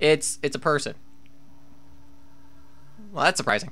It's it's a person. Well, that's surprising.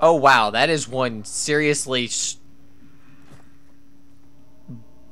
Oh wow, that is one seriously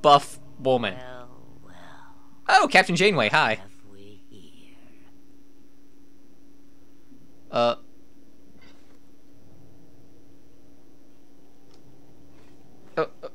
buff woman. Well, well, Oh, Captain Janeway, hi. have we here? Uh. Uh, uh,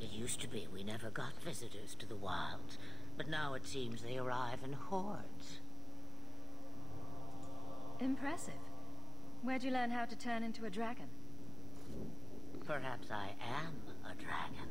It used to be we never got visitors to the wilds, but now it seems they arrive in hordes. Impressive. Where'd you learn how to turn into a dragon? Perhaps I am a dragon.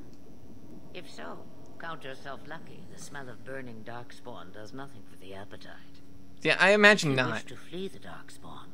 If so, count yourself lucky. The smell of burning darkspawn does nothing for the appetite. yeah, I imagine If you not. wish to flee the darkspawn,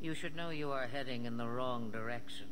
you should know you are heading in the wrong direction.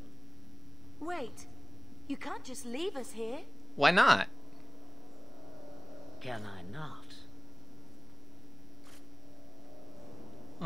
Wait. You can't just leave us here. Why not? Can I not?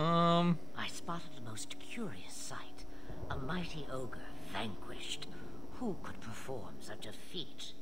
Um. I spotted a most curious sight. A mighty ogre vanquished. Who could perform such a feat?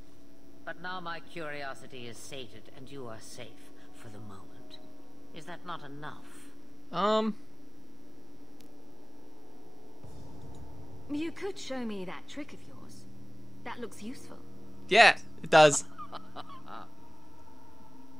But now my curiosity is sated and you are safe for the moment. Is that not enough? Um. You could show me that trick of yours. That looks useful. Yeah, it does.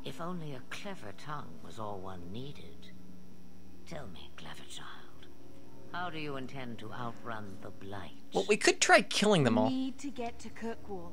If only a clever tongue was all one needed. Tell me, clever child, how do you intend to outrun the blight? Well, we could try killing them all. Need to get to Kirkwall.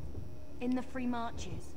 In the Free Marches.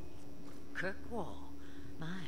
Kirkwall. My,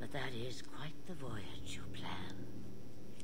but that is quite the voyage you plan.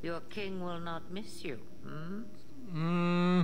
Your king will not miss you, hmm? Hmm.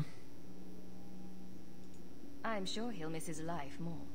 I'm sure he'll miss his life more.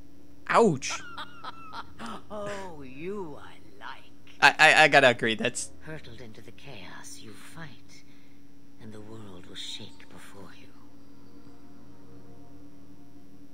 Ouch. Oh, you I like. I, I I gotta agree. That's Hurtled into the chaos, you fight, and the world will shake before you.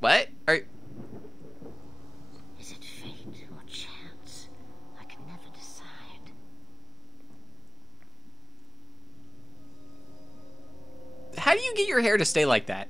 what? Are Is it fate or chance? I can never decide. how do you get your hair to stay like that?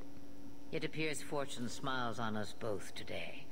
It appears fortune smiles on us both today.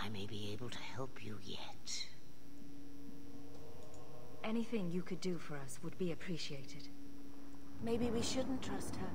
I may be able to help you yet. Anything you could do for us would be appreciated. Maybe we shouldn't trust her.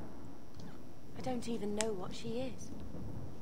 I don't even know what she is.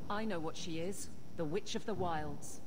I know what she is. The Witch of the Wilds.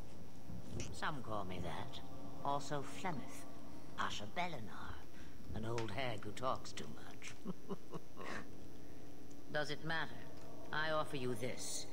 Some call me that. Also Flemeth, Asha Belinar, an old hag who talks too much. Does it matter? I offer you this.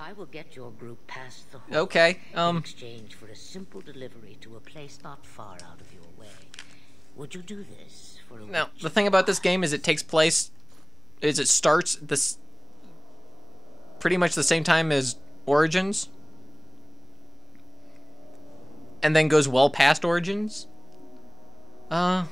I will get your group past the horde Okay. in Um. exchange for a simple delivery to a place not far out of your way. Would you do this for a Now witch? the thing about this game is it takes place, is it starts this pretty much the same time as Origins, and then goes well past Origins. Uh.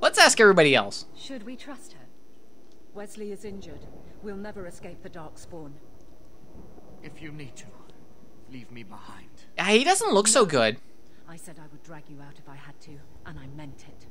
Let's ask everybody else. Should we trust her? Wesley is injured. We'll never escape the Darkspawn. If you need to, leave me behind. Ah, He doesn't look so good. I said I would drag you out if I had to, and I meant it.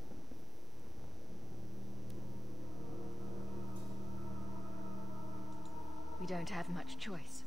We don't have much choice.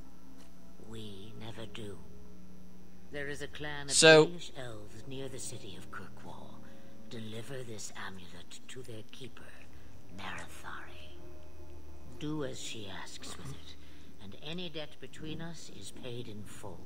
We never do. There is a clan of So- Dalish elves near the city of Kirkwall. Deliver this amulet to their keeper, Marethari. Do as she asks with it, and any debt between us is paid in full.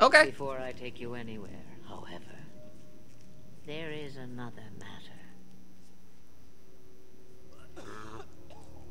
Okay. Before I take you anywhere, however, there is another matter.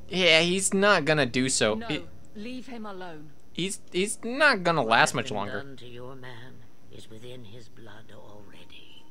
Yeah, he's not gonna do so. No, He- leave him alone. he's he's not gonna last much has been longer. Done to your man is within his blood already.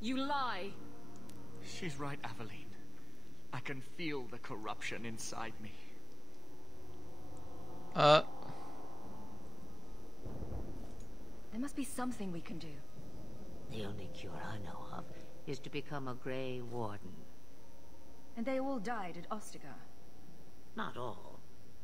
You lie. She's right, Aveline. I can feel the corruption inside me. Uh. There must be something we can do. The only cure I know of is to become a Grey Warden. And they all died at Ostagar. Not all,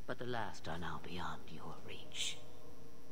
but the last are now beyond your reach.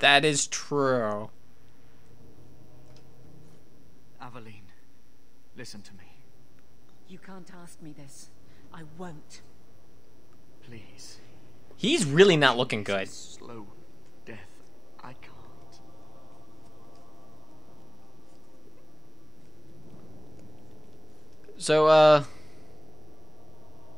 That is true. Aveline, listen to me. You can't ask me this. I won't. Please. He's really not looking good. Slow death. I can't. So, uh.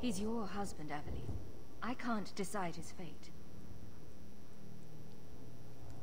He's your husband, Aveline. I can't decide his fate.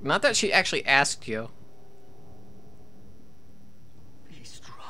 Not that she actually asked you. Be strong.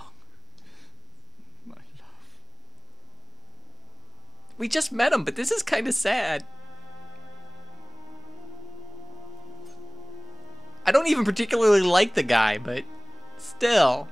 We just met him, but this is kind of sad. I don't even particularly like the guy, but still.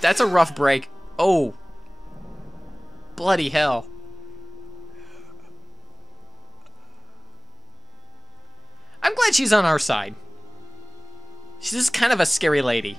That's a rough break. Oh. Bloody hell. I'm glad she's on our side. She's just kind of a scary lady.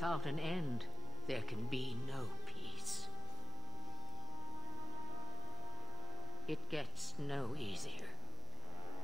Without an end, there can be no peace. It gets no easier.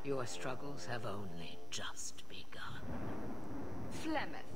Your struggles have only just begun. Flemeth,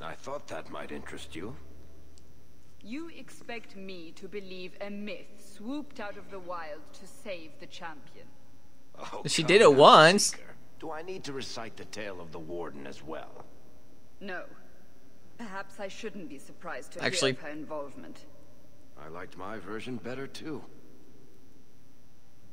I thought that might interest you. you expect me to believe a myth swooped out of the wild to save the champion. Oh, She did it once. Seeker. Do I need to recite the tale of the Warden as well? No. Perhaps I shouldn't be surprised to Actually- hear of her involvement. I liked my version better too.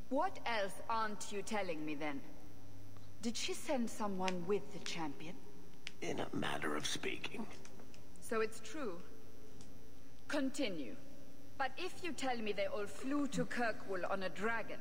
What else aren't you telling me then? Did she send someone with the champion? In a matter of speaking. So it's true. Continue. But if you tell me they all flew to Kirkwall on a dragon,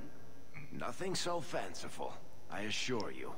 Nothing so fanciful, I assure you.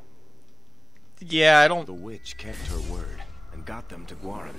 Yeah, I don't. The witch kept her word and got them to Gwaren,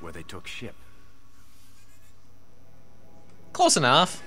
where they took ship. Close enough.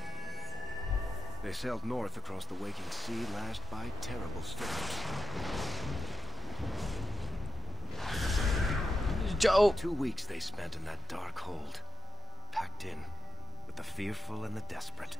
They sailed north across the waking sea, lashed by terrible storms. Joe. Two weeks they spent in that dark hold, packed in with the fearful and the desperate.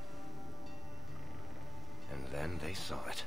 And then they saw it.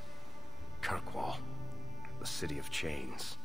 Kirkwall, the city of chains.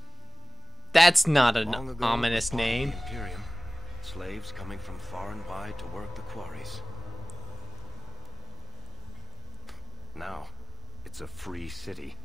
That's not an ago, ominous it was part of name. Imperium. Slaves coming from far and wide to work the quarries. Now, it's a free city.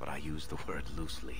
But I use the word loosely.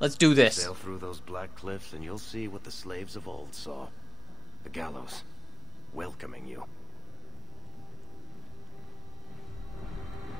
Let's do this. Sail through those black cliffs and you'll see what the slaves of old saw. The gallows, welcoming you.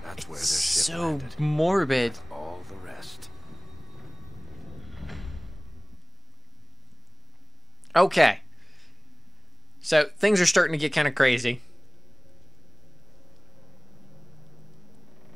That's where their ship So landed. morbid. All the rest. Okay. So things are starting to get kind of crazy.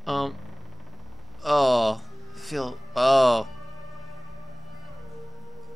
Um. Oh. Feel. Oh.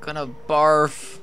Gonna barf.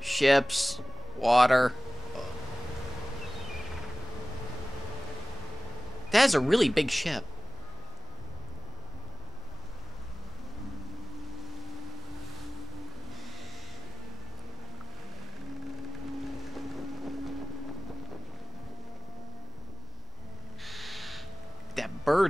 Ships. Water. That is a really big ship.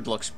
That looks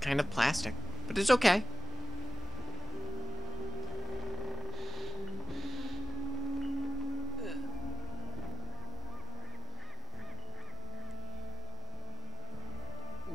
kind of plastic, but it's okay.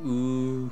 Ooh.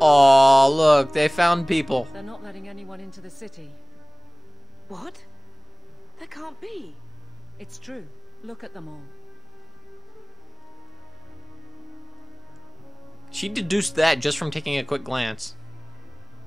Oh, look, they found people. They're not letting anyone into the city. What? That can't be. It's true. Look at them all. She deduced that just from taking a quick glance.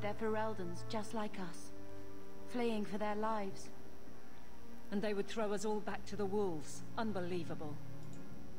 They're Fereldans, just like us. Fleeing for their lives. And they would throw us all back to the wolves. Unbelievable.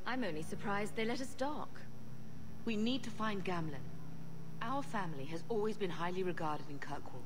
I'm only surprised they let us dock. We need to find Gamlen. Our family has always been highly regarded in Kirkwall.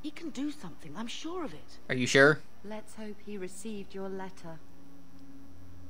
He can do something, I'm sure of it. Are you sure? Let's hope he received your letter.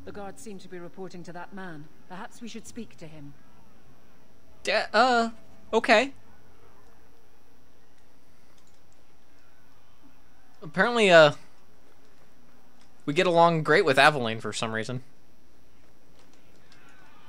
The guards seem to be reporting to that man. Perhaps we should speak to him. Da- uh, okay. Apparently, uh, we get along great with Aveline for some reason.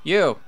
You.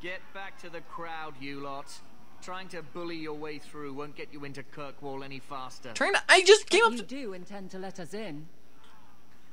Get back to the crowd, you lot. Trying to bully your way through won't get you into Kirkwall any faster. Trying to. I just came up. You To, do intend to let us in.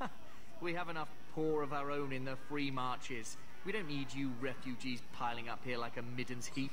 We have enough poor of our own in the free marches. We don't need you refugees piling up here like a middens heap.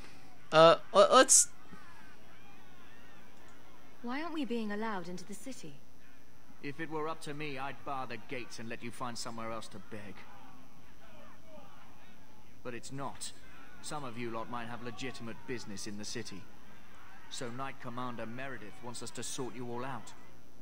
uh, let- let's. Why aren't we being allowed into the city? If it were up to me, I'd bar the gates and let you find somewhere else to beg. But it's not. Some of you lot might have legitimate business in the city. So Knight Commander Meredith wants us to sort you all out.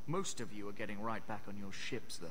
Most of you are getting right back on your ships, though.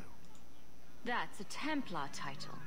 That's a Templar title.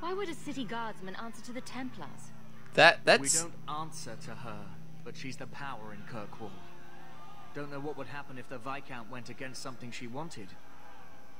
Why would a city guardsman answer to the Templars? That We don't answer to her, but she's the power in Kirkwall. Don't know what would happen if the Viscount went against something she wanted,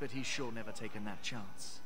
but he's sure never taken that chance.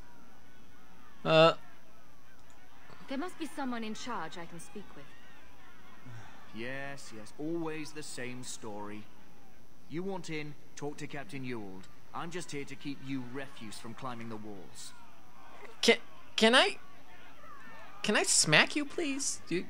Uh, There must be someone in charge I can speak with. Yes, yes, always the same story. You want in, talk to Captain Ewald. I'm just here to keep you refuse from climbing the walls. can can I? Can I smack you, please? Do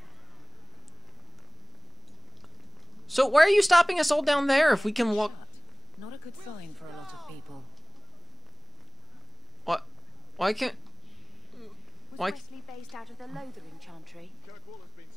So why are you stopping us all down there if we can walk? Not a good sign for a lot of people. What? Why can't? Why... Was Why- Wesley based out of the Lothering Chantry?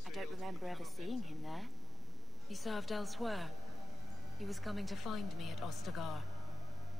I don't remember ever seeing him there. He served elsewhere. He was coming to find me at Ostagar.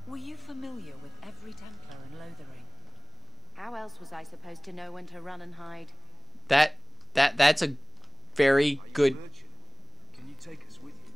Were you familiar with every Templar in Lothering? How else was I supposed to know when to run and hide? That that that's a very good. Can you take us with you?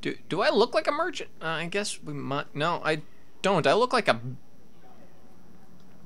Do do I look like a merchant? Uh, I guess we might. No, I don't. I look like a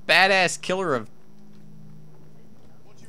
badass killer of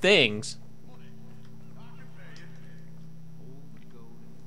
things. All and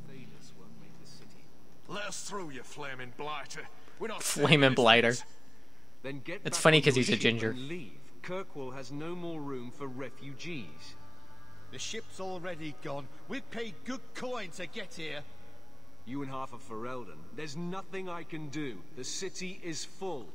Thanos won't make the city. Let us through, you flaming blighter. We're not Flaming blighter. Then get It's funny on 'cause your he's a ginger. leave. Kirkwall has no more room for refugees. The ship's already gone. We've paid good coin to get here. You and half of Ferelden. There's nothing I can do. The city is full.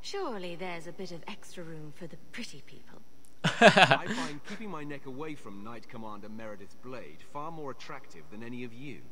Surely there's a bit of extra room for the pretty people. I find keeping my neck away from Knight Commander Meredith Blade far more attractive than any of you.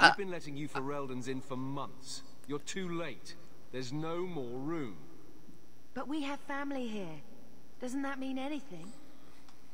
Uh, I've been letting you uh, Fereldans in for months. You're too late. There's no more room. But we have family here. Doesn't that mean anything?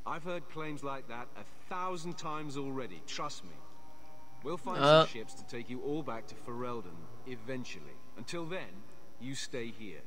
I've heard claims like that a thousand times already, trust me. We'll find Uh. some ships to take you all back to Ferelden, eventually. Until then, you stay here.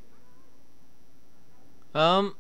Um,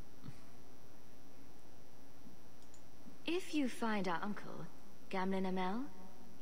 If you find our uncle, Gamlen Amell,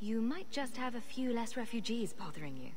you might just have a few less refugees bothering you.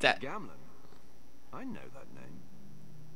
That Gamlen? I know that name.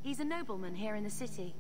He's a nobleman here in the city.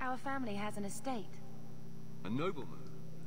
Our family has an estate. A nobleman?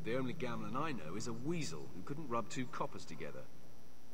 The only Gamlen I know is a weasel who couldn't rub two coppers together.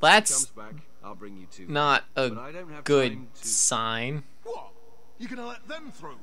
that's Comes back, I'll bring you two. not a don't have good to- sign. What? You gonna let them through?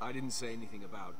I didn't say anything about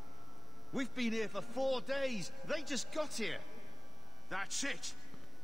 We've been here for four days. They just got here. That's it.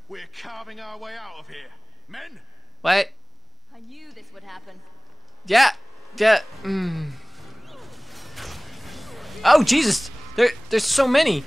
We're carving our way out of here. Men, What? I knew this would happen. Yeah, yeah. Mm. Oh Jesus! There, there's so many.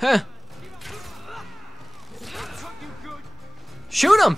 Huh? Shoot him!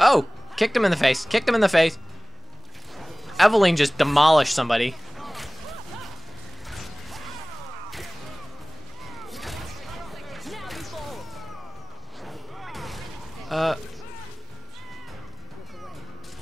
Oh, kicked him in the face. Kicked him in the face. Aveline just demolished somebody.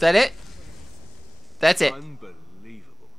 That it? That's it. Unbelievable.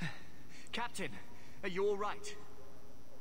Captain, uh, are you all right?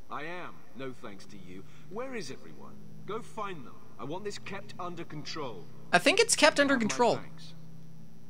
I am, no thanks to you. Where is everyone? Go find them. I want this kept under control. I think it's kept under control. thanks.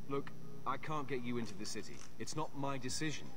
Look, I can't get you into the city. It's not my decision.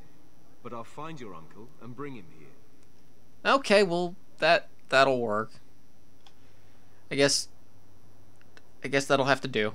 But I'll find your uncle and bring him here. Okay, well that that'll work. I guess. I guess that'll have to do.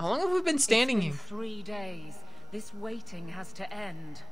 How long have we been standing here? Three days. This waiting has to end.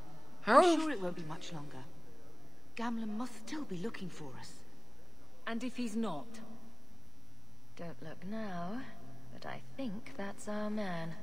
How I'm sure it won't be much longer. Gamlen must still be looking for us. And if he's not, Don't look now, but I think that's our man.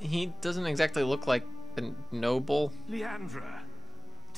He doesn't exactly look like a noble. Leandra.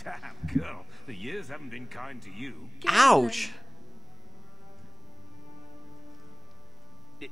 Damn, girl. The years haven't been kind to you. Ouch!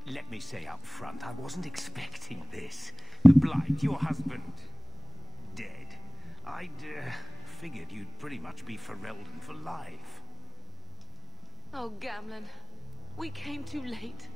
Let me say up front, I wasn't expecting this. The Blight, your husband, dead. I'd uh, figured you'd pretty much be Ferelden for life. Oh, Gamlen. We came too late.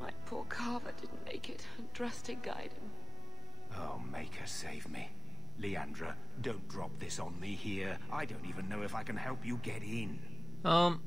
My poor Carver didn't make it, Andraste guide him. Oh, Maker, save me. Leandra, don't drop this on me here. I don't even know if I can help you get in. Um.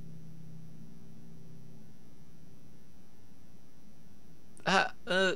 Uh, uh.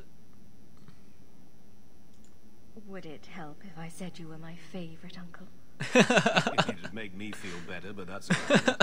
Would it help if I said you were my favorite uncle? It'd make me feel better, but that's alright.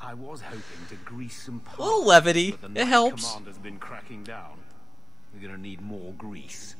I was hoping to grease some palms. little levity. but the It Knight helps. Commander's been cracking down. We're gonna need more grease.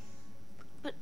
But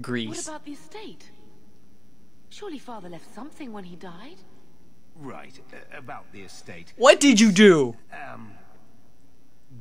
Grease. what about the estate? Surely father left something when he died? Right, uh, about the estate. What did you do? Um,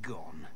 gone.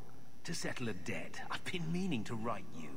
To settle a debt. I've been meaning to write you.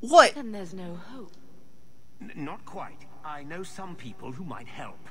What? Then there's no hope. N not quite. I know some people who might help.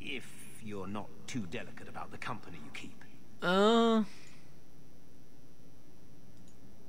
If you're not too delicate about the company you keep. Uh.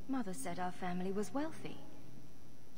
Mother said our family was wealthy.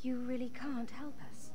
You really can't help us.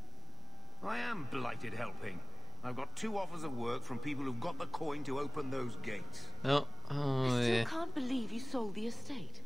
I am blighted helping. I've got two offers of work from people who've got the coin to open those gates. No. Oh, I still yeah. can't believe you sold the estate.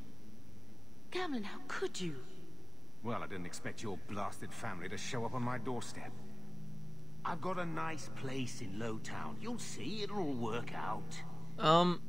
Gamlen, how could you? Well, I didn't expect your blasted family to show up on my doorstep. I've got a nice place in Lowtown. You'll see, it'll all work out. Um.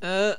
Uh.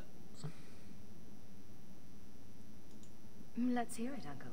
Mm, Let's hear it, Uncle.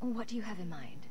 What do you have in mind?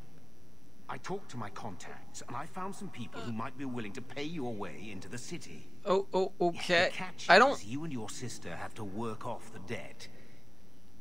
I talked to my contacts, and I found some people who might be willing to pay your way into the city. Oh, oh, okay. The catch I don't. is you and your sister have to work off the debt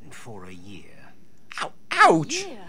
for a year. Ow, ouch! Yeah.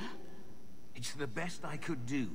It's the best I could do.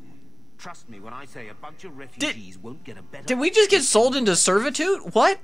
Trust me when I say a bunch of refugees won't get a better. Did we just get sold into servitude? What?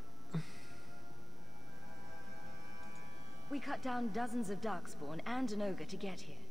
We cut down dozens of Darkspawn and an ogre to get here.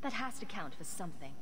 That has to count for something.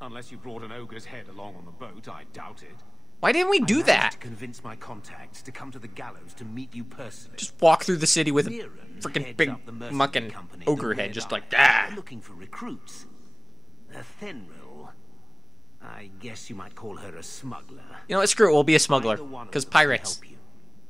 Unless you brought an ogre's head along on the boat, I doubt it. Why didn't we do managed that? To convince my contacts to come to the gallows to meet you personally. Just walk through the city with a freaking big up the mercenary mucking company, ogre head, just like Eye. ah. They're looking for recruits. A Thenril. I guess you might call her a smuggler. You know what? Screw it. We'll be a smuggler. Either one of Because pirates help you.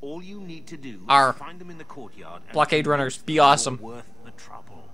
All you need to do are find them in the courtyard. and blockade runners. Be awesome. Worth the trouble.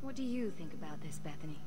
What do you think about this, Bethany?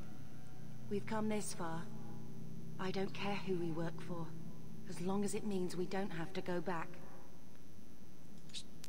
We've come this far. I don't care who we work for, as long as it means we don't have to go back.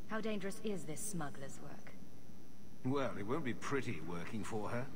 How dangerous is this smuggler's work? Well, it won't be pretty working for her.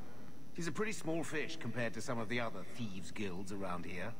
She's a pretty small fish compared to some of the other thieves' guilds around here.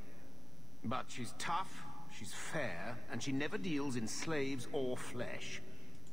But she's tough, she's fair, and she never deals in slaves or flesh.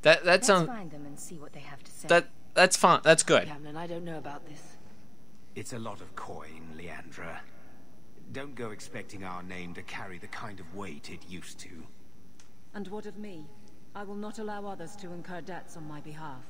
That that Let's sounds find them and see what they have to say. that that's fine. That's good. Gamlen, I don't know about this. It's a lot of coin, Leandra. Don't go expecting our name to carry the kind of weight it used to. And what of me? I will not allow others to incur debts on my behalf.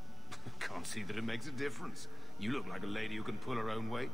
Can't see that it makes a difference. You look like a lady who can pull her own weight.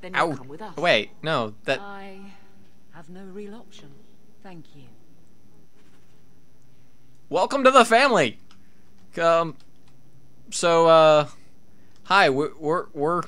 Then you'll Ow. come with us. Wait, no. That I have no real option. Thank you. welcome to the family. Um. So uh, hi. We're we're, we're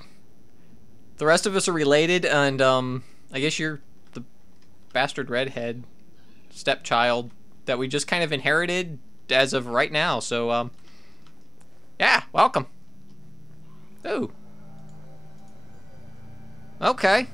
the rest of us are related, and um, I guess you're the bastard redhead stepchild that we just kind of inherited as of right now. So um, yeah, welcome. Ooh. Okay.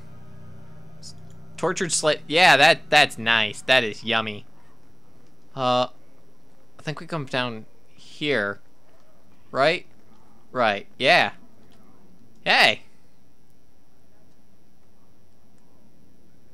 Tortured slave. Yeah, that that's nice. That is yummy. Uh, I think we come down here, right? Right. Yeah. Hey.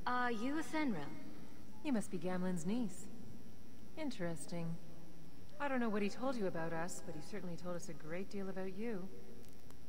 Are you Athenril? You must be Gamlen's niece. Interesting. I don't know what he told you about us, but he certainly told us a great deal about you.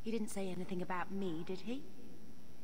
He didn't say anything about me, did he?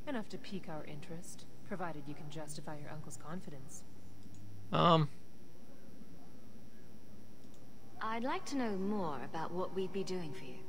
Enough to pique our interest. Provided you can justify your uncle's confidence. Um. I'd like to know more about what we'd be doing for you.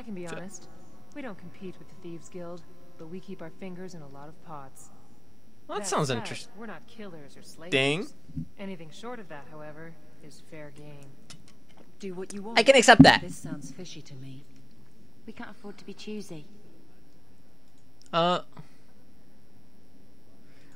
I can be honest. We don't compete with the Thieves Guild, but we keep our fingers in a lot of pots. Well, that sounds interesting. We're not killers or slavers. Ding. Anything short of that, however, is fair game. Do what you want. I can accept that. This sounds fishy to me. We can't afford to be choosy. Uh.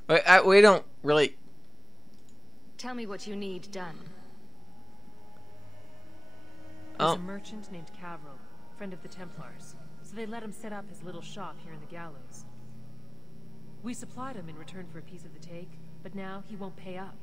Wait, I, we don't really. Tell me what you need done. There's Oh. a merchant named Cavril, friend of the Templars, so they let him set up his little shop here in the gallows. We supplied him in return for a piece of the take, but now he won't pay up.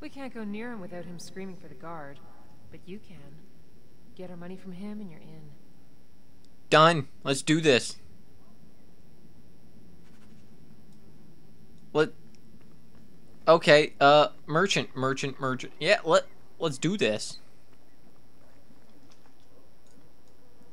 We can't go near him without him screaming for the guard, but you can. Get our money from him and you're in. Done. Let's do this. What? Okay. Uh, merchant, merchant, merchant. Yeah. Let Let's do this.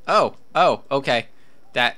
Oh. Oh. Okay. That.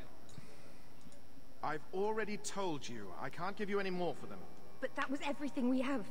I've already told you, I can't give you any more for them. But that was everything we have.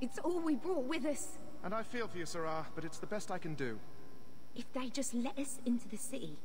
It's all we brought with us. And I feel for you, serah, but it's the best I can do. If they just let us into the city,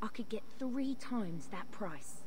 I could get three times that price.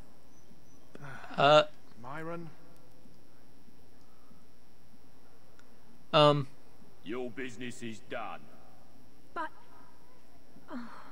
Uh. Myron, Um. Your business is done. But... Oh.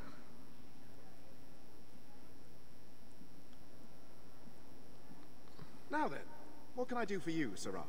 Now then, what can I do for you, serah?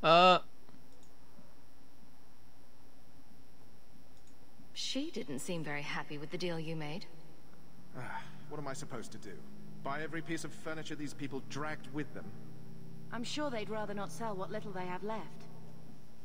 Uh. She didn't seem very happy with the deal you made. Ah, what am I supposed to do? Buy every piece of furniture these people dragged with them? I'm sure they'd rather not sell what little they have left.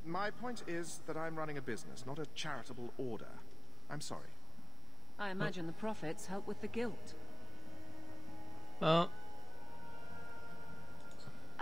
My point is that I'm running a business, not a charitable order. I'm sorry. I imagine the profits help with the guilt. Uh.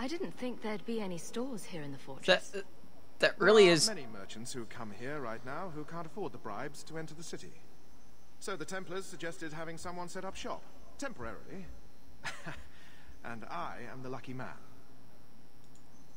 I didn't think there'd be any stores here in the fortress. That. Uh, that really there are is. many merchants who come here right now who can't afford the bribes to enter the city. So the Templars suggested having someone set up shop, temporarily. and I am the lucky man.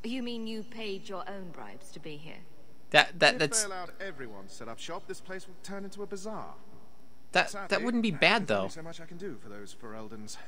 You mean you paid your own bribes to be here? That that if that's they allowed everyone to set up shop, this place would turn into a bazaar. that Sadly, that wouldn't be bad though. only so much I can do for those Fereldans.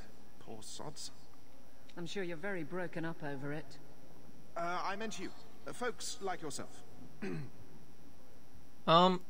Poor sods. I'm sure you're very broken up over it. Uh, I meant you. Uh, folks like yourself. Um.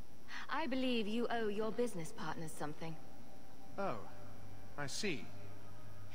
I believe you owe your business partners something. Oh, I see.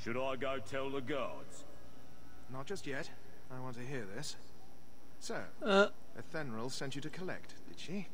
Should I go tell the guards? Not just yet. I want to hear this. So, Uh. Athenril sent you to collect, did she?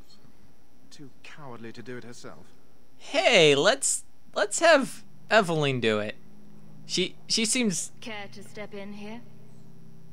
Too cowardly to do it herself. Hey, let's let's have Aveline do it. She she seems Care to step in here?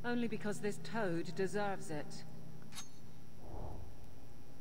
Only because this toad deserves it.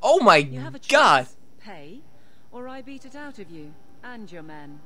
Oh my You have a choice. god. Pay, or I beat it out of you and your men.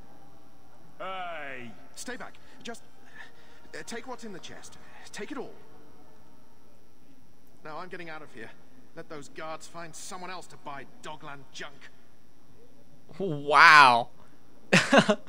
Hey! Stay back. Just uh, take what's in the chest. Take it all. Now I'm getting out of here. Let those guards find someone else to buy Dogland junk. Wow.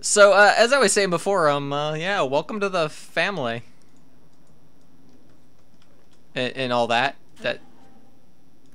so uh, as I was saying before, um, uh, yeah, welcome to the family. And, and all that. That.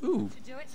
Ooh. To do it?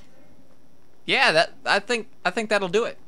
Yeah, that I think I think that'll do it.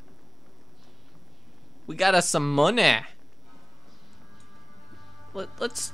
We got us some money. Let, let's.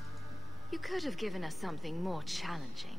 You could have given us something more challenging.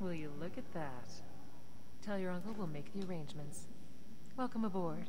Will you look at that? Tell your uncle we'll make the arrangements. Welcome aboard.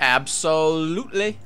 Absolutely.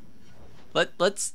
Let let's.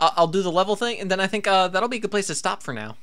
I'll, I'll do the level thing, and then I think uh, that'll be a good place to stop for now.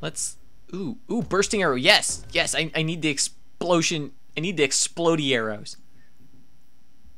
Let's. Ooh, ooh, bursting arrow. Yes, yes. I I need the explosion. I need the explodey arrows.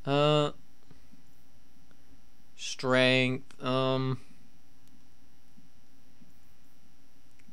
Uh. Strength. Um.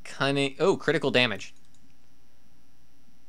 Cunning. Oh, critical damage.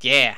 Yeah.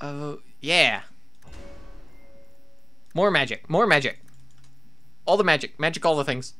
Oh, yeah. More magic. More magic. All the magic. Magic all the things.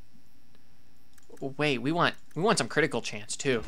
Oh, wait, we want we want some critical chance too.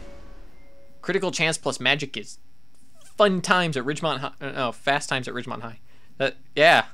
Critical chance plus magic is fun times at Ridgemont High. Uh, no, fast times at Ridgemont High. Uh, yeah.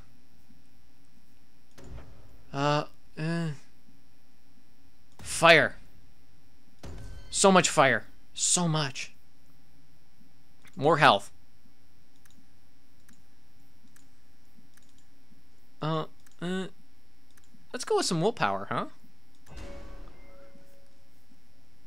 Uh, uh, fire. So much fire. So much. More health. Uh, uh, let's go with some willpower, huh?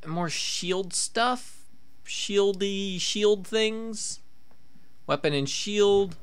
More shield stuff? Shieldy shield things? Weapon and shield.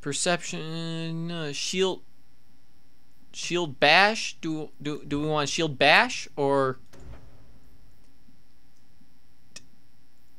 Perception, uh, shield. Shield bash? Do, do, do we want shield bash or...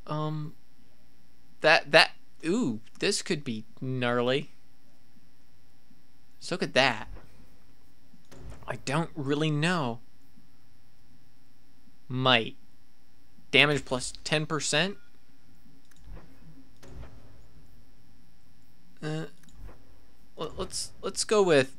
Um, that, that, ooh, this could be gnarly. So could that. I don't really know. Might. Damage plus 10%? Uh, let's let's go with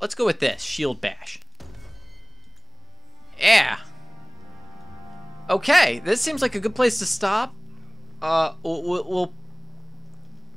let's go with this shield bash. Yeah. Okay, this seems like a good place to stop. Uh, we'll, we'll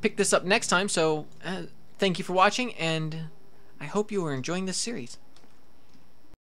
pick this up next time. So, uh, thank you for watching, and I hope you are enjoying this series.